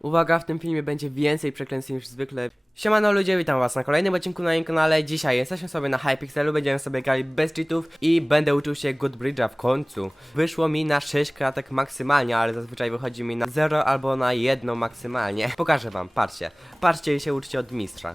Uwaga, w tym filmie będzie więcej przekleństw niż zwykle. Siemano ludzie, witam was na kolejnym odcinku na moim kanale. Dzisiaj jesteśmy sobie na Hypixelu, będziemy sobie grali bez cheatów i będę uczył się Goodbridge'a w końcu. Wyszło mi na 6 kratek maksymalnie, ale zazwyczaj wychodzi mi na 0 albo na 1 maksymalnie. Pokażę wam, patrzcie. Patrzcie i się uczcie od mistrza.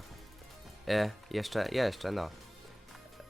E, jeszcze, jeszcze, no.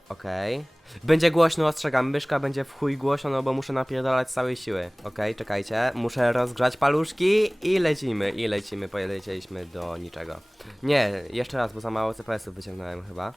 Okej. Będzie głośno, ostrzegam, myszka będzie w chuj głośno, no bo muszę napierdalać z całej siły. Okej, czekajcie, muszę rozgrzać paluszki i lecimy, i lecimy, polecieliśmy do niczego. Nie, jeszcze raz, bo za mało CPS-ów wyciągnąłem chyba.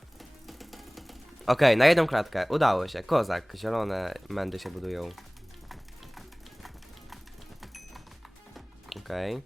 Okej, na jedną kratkę, udało się, kozak, zielone mędy się budują. Okej.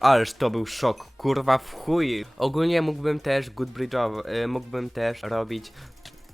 Ależ to był szok, kurwa w chuj. Ogólnie mógłbym też Goodbridge'ow, y, mógłbym też robić,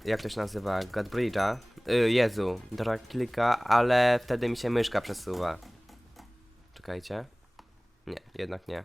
jak to się nazywa, Godbridge'a, y, Jezu, klika, ale wtedy mi się myszka przesuwa. Czekajcie. Nie, jednak nie.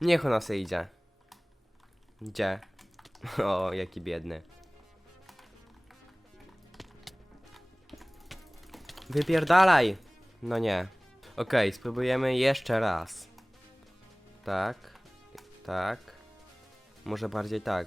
Niech ona se idzie. Gdzie? O, jaki biedny. Wypierdalaj! No nie. Okej, spróbujemy jeszcze raz. Tak. Tak. Może bardziej tak.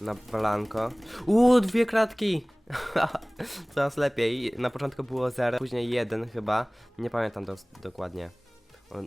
Na balanko. Uuu, dwie klatki! Coraz lepiej. Na początku było 0, później 1 chyba. Nie pamiętam dos- dokładnie.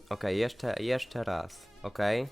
Okej, jeszcze, jeszcze raz. Okej.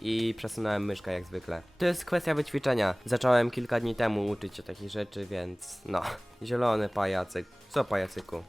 I przesunąłem myszkę jak zwykle. To jest kwestia wyćwiczenia. Zacząłem kilka dni temu uczyć się takich rzeczy, więc no. Zielony pajacyk. Co pajacyku?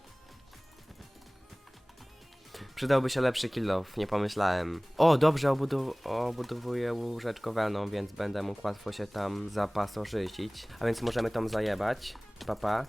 Przydałby się lepszy kill off, nie pomyślałem. O, dobrze, obudow obudowuję łóżeczko wełną, więc będę mógł łatwo się tam zapasożycić. A więc możemy tam zajebać. Papa.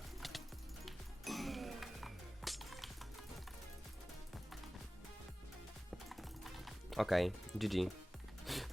Okej, GG.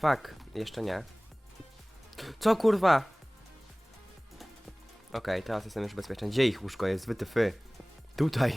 Fuck, jeszcze nie. Co kurwa? Okej, teraz jestem już bezpieczny. Gdzie ich łóżko jest? Wytyfy. Tutaj.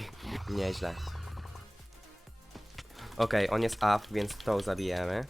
Nieźle. Okej, on jest up, więc to zabijemy.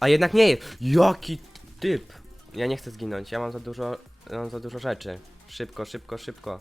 A jednak nie jest. Jaki typ? Ja nie chcę zginąć, ja mam za dużo, mam za dużo rzeczy. Szybko, szybko, szybko.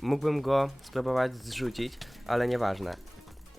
Mógłbym go spróbować zrzucić, ale nieważne.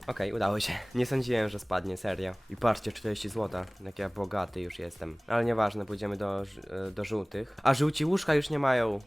Okej, udało się. Nie sądziłem, że spadnie, serio. I patrzcie, 40 zł. Jak ja bogaty już jestem. Ale nieważne, pójdziemy do, e, do żółtych. A żółci łóżka już nie mają.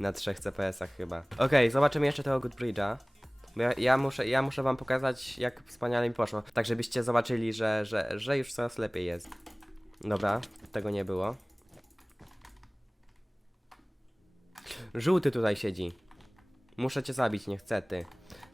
Na 3 CPS-ach chyba. Okej, zobaczymy jeszcze tego Goodbridge'a. Bo ja, ja, muszę, ja muszę wam pokazać, jak wspaniale mi poszło. Tak, żebyście zobaczyli, że, że, że już coraz lepiej jest. Dobra, tego nie było. Żółty tutaj siedzi. Muszę cię zabić, nie chcę ty.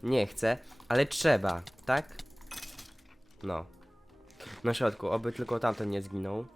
Nie chcę, ale trzeba, tak? No. Na środku, oby tylko tamten nie zginął.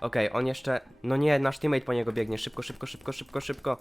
Okej, on jeszcze... No nie, nasz teammate po niego biegnie. Szybko, szybko, szybko, szybko, szybko.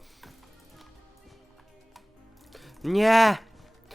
Nie!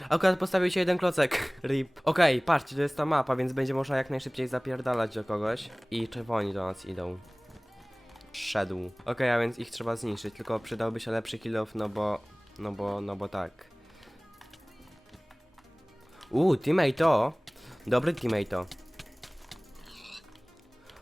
Akurat postawił się jeden klocek. Rip. Okej, patrzcie, to jest ta mapa, więc będzie można jak najszybciej zapierdalać do kogoś. I czerwoni do nas idą. Szedł. Okej, a więc ich trzeba zniszczyć, tylko przydałby się lepszy kill no bo... No bo, no bo tak. Uuu, teammate to. Dobry teammate to.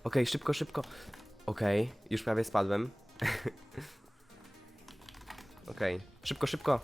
Okej, szybko, szybko. Okej, już prawie spadłem. Okej, szybko, szybko.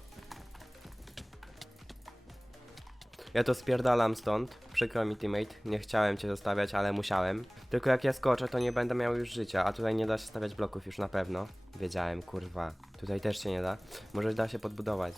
Ja to spierdalam stąd. Przykro mi teammate, nie chciałem cię zostawiać, ale musiałem. Tylko jak ja skoczę, to nie będę miał już życia, a tutaj nie da się stawiać bloków już na pewno. Wiedziałem, kurwa. Tutaj też się nie da. Może da się podbudować.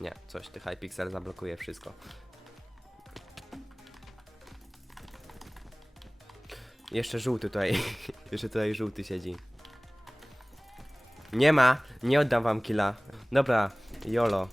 Nie, coś, ty Hypixel zablokuje wszystko. Jeszcze żółty tutaj. Jeszcze tutaj żółty siedzi. Nie ma! Nie oddam wam killa. Dobra, jolo.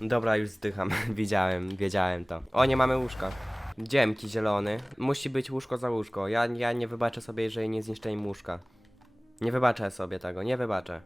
Dobra, już zdycham. wiedziałem, wiedziałem to. O, nie mamy łóżka. Dziemki zielony. Musi być łóżko za łóżko. Ja, ja nie wybaczę sobie, jeżeli nie zniszczę im łóżka. Nie wybaczę sobie tego, nie wybaczę.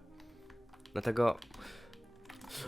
Dlatego...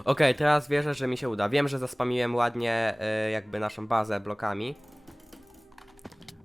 Okej, teraz wierzę, że mi się uda. Wiem, że zaspamiłem ładnie y, jakby naszą bazę blokami.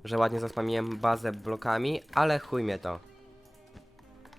Że ładnie zaspamiłem bazę blokami, ale chuj mnie to.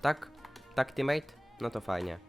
Tak? Tak, teammate? No to fajnie.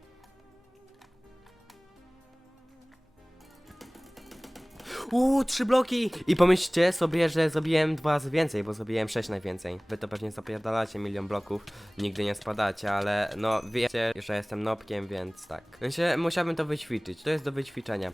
Uuu, trzy bloki! I pomyślcie sobie, że zrobiłem dwa razy więcej, bo zrobiłem sześć najwięcej. Wy to pewnie zapierdalacie milion bloków, nigdy nie spadacie, ale no wiecie, że jestem nopkiem, więc tak. Sensie, musiałbym to wyćwiczyć, to jest do wyćwiczenia.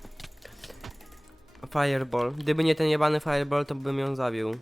Fireball. Gdyby nie ten jebany fireball, to bym ją zabił.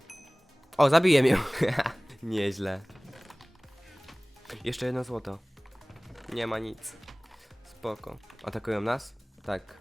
O, zabiłem ją! Nieźle. Jeszcze jedno złoto. Nie ma nic. Spoko. Atakują nas? Tak.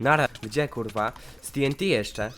Nara, gdzie kurwa? Z TNT jeszcze?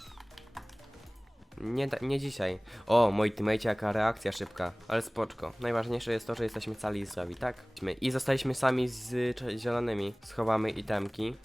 Nie, nie dzisiaj. O, moi teammate, jaka reakcja szybka, ale spoczko. Najważniejsze jest to, że jesteśmy cali zdrowi, tak? I zostaliśmy sami z zielonymi. Schowamy itemki.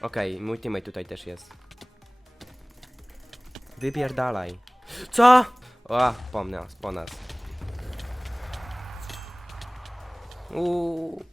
Okej, mój teammate tutaj też jest. Wypierdalaj. Co? O, po po nas. Uuu,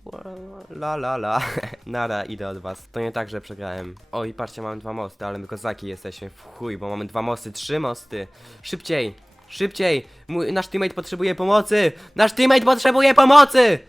la la la. Nara, idę od was. To nie tak, że przegrałem. O i patrzcie, mamy dwa mosty, ale my kozaki jesteśmy w chuj, bo mamy dwa mosty, trzy mosty. Szybciej, szybciej. Mój, nasz teammate potrzebuje pomocy. Nasz teammate potrzebuje pomocy.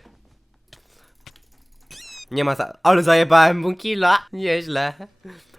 Nie ma za... Ale zajebałem mu killa. Nieźle.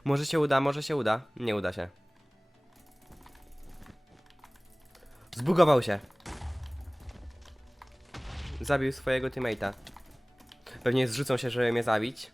Może się uda, może się uda. Nie uda się. Zbugował się. Zabił swojego teammate'a. Pewnie zrzucą się, żeby mnie zabić.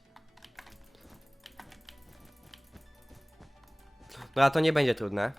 No a to nie będzie trudne.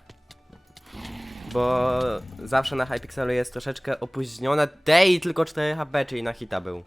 Bo zawsze na Hypixelu jest troszeczkę opóźnione. Tej tylko 4 HP, czyli na hita był.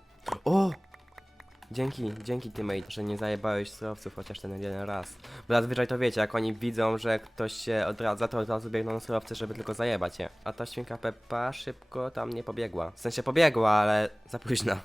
Dzięki, dzięki teammate, że nie zajebałeś surowców chociaż ten jeden raz. Bo zazwyczaj to wiecie, jak oni widzą, że ktoś się odradza, to od razu biegną na surowce, żeby tylko zajebać je. A ta świnka Peppa szybko tam nie pobiegła. W sensie pobiegła, ale za późno.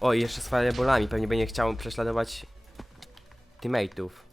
O, i jeszcze z fireballami, pewnie będzie chciał prześladować teammateów.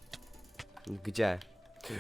Gdzie?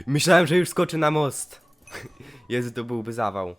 Myślałem, że już skoczy na most. Jezu, to byłby zawał.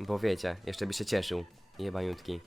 Bo wiecie, jeszcze by się cieszył. Jebaniutki.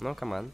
No, come on.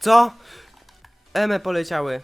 Co? Eme poleciały.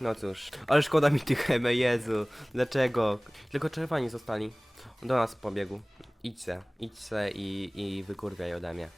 No cóż, ale szkoda mi tych eme, Jezu. Dlaczego? Tylko czerwoni zostali. Do nas pobiegł. Idź se, idź se i, i wykurwiaj ode mnie.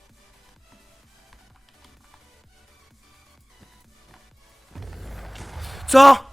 Co?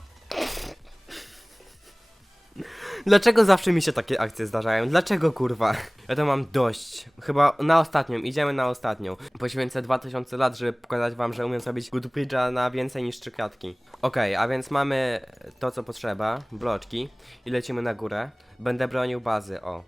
Dlaczego zawsze mi się takie akcje zdarzają? Dlaczego kurwa? Ja to mam dość. Chyba na ostatnią, idziemy na ostatnią. Poświęcę 2000 lat, żeby pokazać wam, że umiem zrobić good bridge'a na więcej niż 3 kratki. Okej, a więc mamy to co potrzeba, bloczki i lecimy na górę. Będę bronił bazy, o.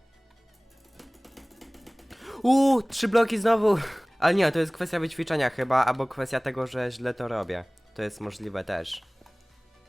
Uuu, trzy bloki znowu! Ale nie, to jest kwestia wyćwiczenia chyba, albo kwestia tego, że źle to robię. To jest możliwe też.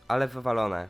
Ale wywalone.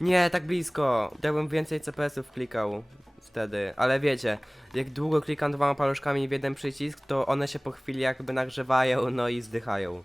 Nie, tak blisko. Jakbym więcej CPS-ów klikał wtedy. Ale wiecie, jak długo klikam dwoma paluszkami w jeden przycisk, to one się po chwili jakby nagrzewają, no i zdychają.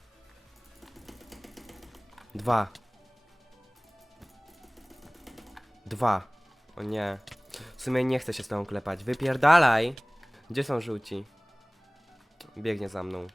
Dwa. Dwa. O nie. W sumie nie chcę się z tobą klepać. Wypierdalaj! Gdzie są żółci? Biegnie za mną.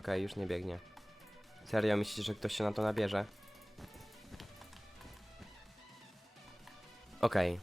Okej, już nie biegnie. Serio, myślicie, że ktoś się na to nabierze? Okej.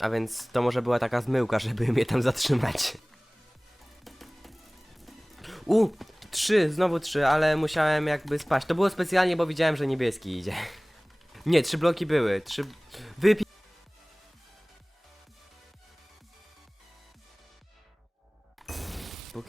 A więc to może była taka zmyłka, żeby mnie tam zatrzymać. U! Trzy, znowu trzy, ale musiałem jakby spaść. To było specjalnie, bo widziałem, że niebieski idzie. Nie, trzy bloki były. Trzy... Wypi...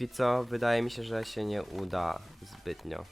Póki co wydaje mi się, że się nie uda zbytnio.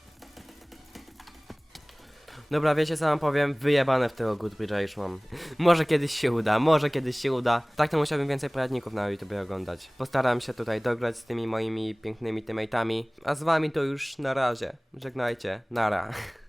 Dobra, wiecie co wam powiem? Wyjebane w tego Goodbridge'a już mam. Może kiedyś się uda, może kiedyś się uda. Tak to musiałbym więcej poradników na YouTube oglądać. Postaram się tutaj dograć z tymi moimi pięknymi teammate'ami. A z wami to już na razie. Żegnajcie, nara.